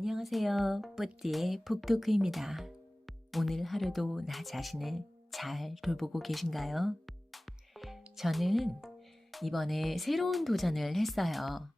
안녕하세요. 뿌띠의 북토크입니다. 오늘 하루도 나 자신을 잘 돌보고 계신가요? 저는 이번에 새로운 도전을 했어요.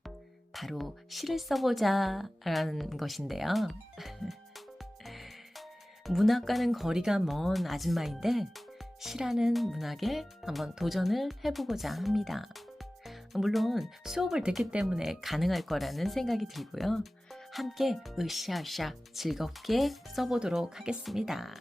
바로 시를 써보자 라는 것인데요. 문학과는 거리가 먼 아줌마인데 시라는 문학에 한번 도전을 해보고자 합니다. 물론 수업을 듣기 때문에 가능할 거라는 생각이 들고요. 함께 으쌰으쌰 즐겁게 써보도록 하겠습니다.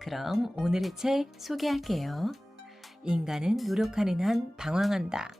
그럼 오늘의 책 소개할게요. 인간은 노력하는 한 방황한다.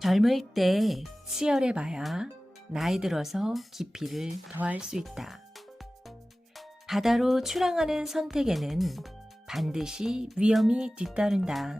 젊을 때 치열해봐야 나이 들어서 깊이를 더할 수 있다. 바다로 출항하는 선택에는 반드시 위험이 뒤따른다.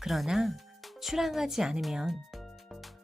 그러나 출항하지 않으면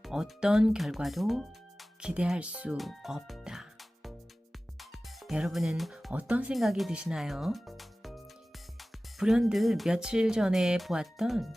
어떤 결과도 기대할 수 없다. 여러분은 어떤 생각이 드시나요? 불현듯 며칠 전에 보았던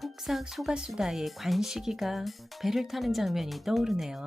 폭삭 소가수다의 관식이가 배를 타는 장면이 떠오르네요.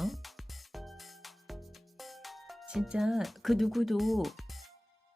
진짜 그 누구도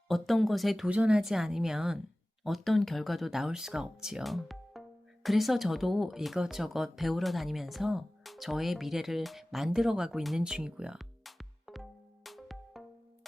어떤 것에 도전하지 않으면 어떤 결과도 나올 수가 없지요. 그래서 저도 이것저것 배우러 다니면서 저의 미래를 만들어가고 있는 중이고요.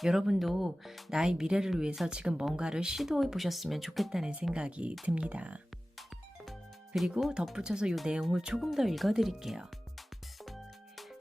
여러분도 나의 미래를 위해서 지금 뭔가를 시도해 보셨으면 좋겠다는 생각이 듭니다. 그리고 덧붙여서 이 내용을 조금 더 읽어 드릴게요.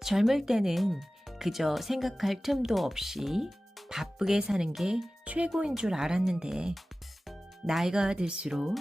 젊을 때는 그저 생각할 틈도 없이 바쁘게 사는 게 최고인 줄 알았는데, 나이가 들수록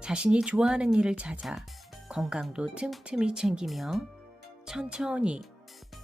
자신이 좋아하는 일을 찾아 건강도 틈틈이 챙기며 천천히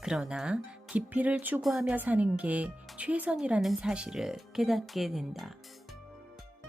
그러나 깊이를 추구하며 사는 게 최선이라는 사실을 깨닫게 된다.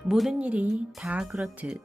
모든 일이 다 그렇듯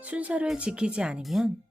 순서를 지키지 않으면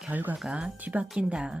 결과가 뒤바뀐다.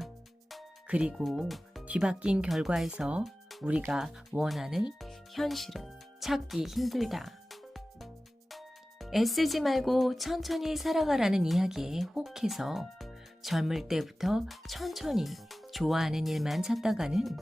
그리고 뒤바뀐 결과에서 우리가 원하는 현실은 찾기 힘들다. 애쓰지 말고 천천히 살아가라는 이야기에 혹해서 젊을 때부터 천천히 좋아하는 일만 찾다가는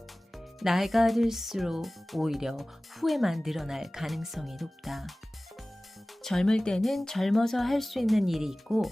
나이가 들수록 오히려 후회만 늘어날 가능성이 높다. 젊을 때는 젊어서 할 수 있는 일이 있고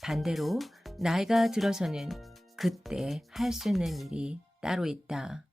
반대로 나이가 들어서는 그때 할 수 있는 일이 따로 있다.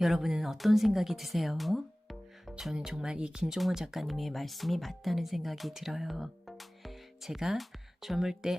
여러분은 어떤 생각이 드세요? 저는 정말 이 김종원 작가님의 말씀이 맞다는 생각이 들어요. 제가 젊을 때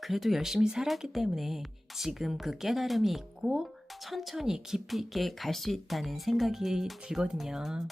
그래도 열심히 살았기 때문에 지금 그 깨달음이 있고 천천히 깊이 있게 갈 수 있다는 생각이 들거든요.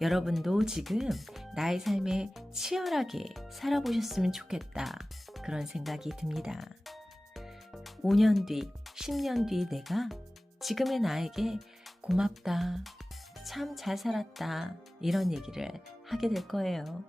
여러분도 지금 나의 삶에 치열하게 살아보셨으면 좋겠다. 그런 생각이 듭니다. 5년 뒤, 10년 뒤 내가 지금의 나에게 고맙다. 참 잘 살았다. 이런 얘기를 하게 될 거예요.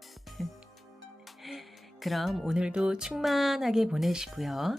그럼 오늘도 충만하게 보내시고요.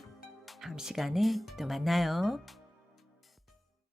다음 시간에 또 만나요.